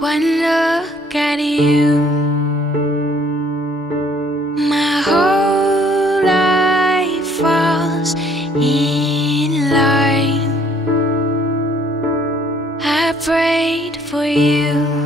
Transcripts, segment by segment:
One look at you, my whole life falls in line. I prayed for you.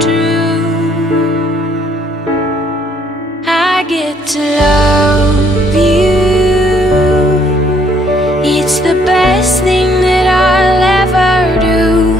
True. I get to love you. It's the best thing that I'll ever do.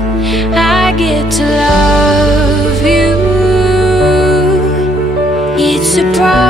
I get to love you. It's a promise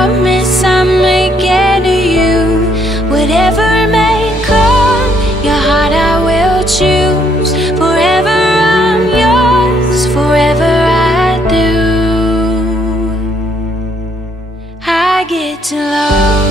I get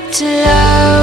to love